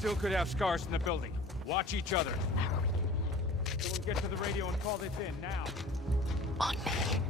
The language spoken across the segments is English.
still could have scars in the building. Watch each other. Someone get to the radio and call this in, now. On me.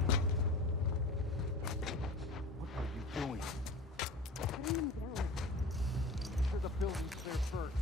What are you doing? Putting them down. Sure the building's clear first.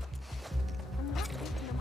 I'm not taking them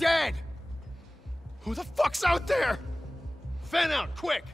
dead! Who the fuck's out there? Fan out, quick!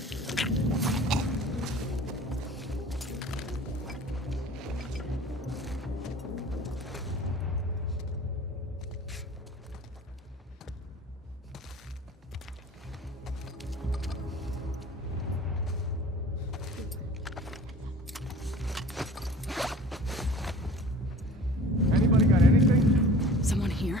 Here?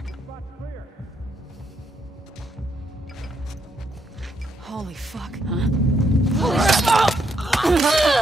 Holy fuck, huh?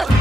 They're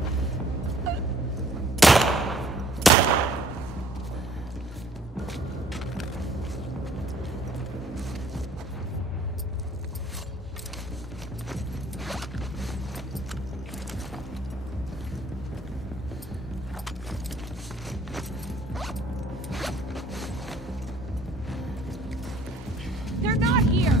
here!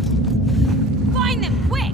Find them, quick!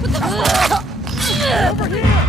What the fuck? Over here!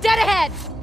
Dead ahead!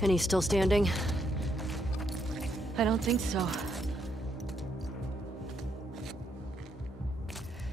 And he's still standing? I don't think so.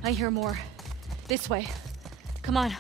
I hear more. This way. Come on.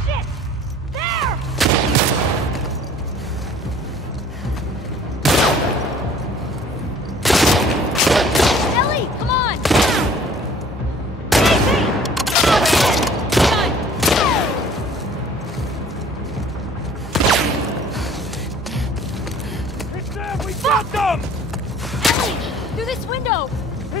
Oh, I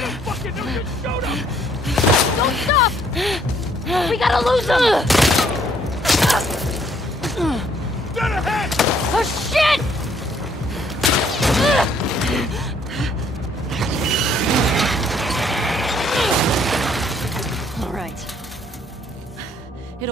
don't fucking know. Just him! Don't! We gotta lose them! Ahead! Oh shit!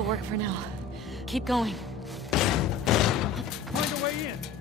Work for now. Keep going. Find a way in.